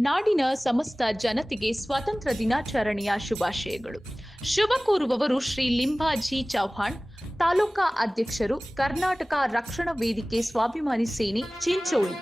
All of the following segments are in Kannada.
ನಾಡಿನ ಸಮಸ್ತ ಜನತೆಗೆ ಸ್ವಾತಂತ್ರ್ಯ ದಿನಾಚರಣೆಯ ಶುಭಾಶಯಗಳು. ಶುಭ ಕೋರುವವರು ಶ್ರೀ ಲಿಂಬಾಜಿ ಚೌಹಾಣ್, ತಾಲೂಕಾ ಅಧ್ಯಕ್ಷರು ಕರ್ನಾಟಕ ರಕ್ಷಣಾ ವೇದಿಕೆ ಸ್ವಾಭಿಮಾನಿ ಸೇನೆ ಚಿಂಚೋಳಿ.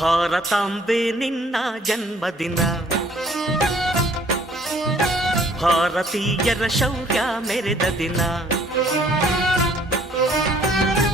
ಭಾರತಾಂಬೆ ನಿನ್ನ ಜನ್ಮದಿನ. ಭಾರತೀಯರ ಶೌರ್ಯ ಮೆರೆದ ದಿನ.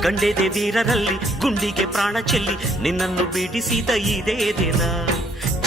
ಗಂಡೆದೆ ವೀರರಲ್ಲಿ ಗುಂಡಿಗೆ ಪ್ರಾಣ ಚೆಲ್ಲಿ ನಿನ್ನನ್ನು ಬಿಡಿಸಿದ ಇದೇ ದಿನ.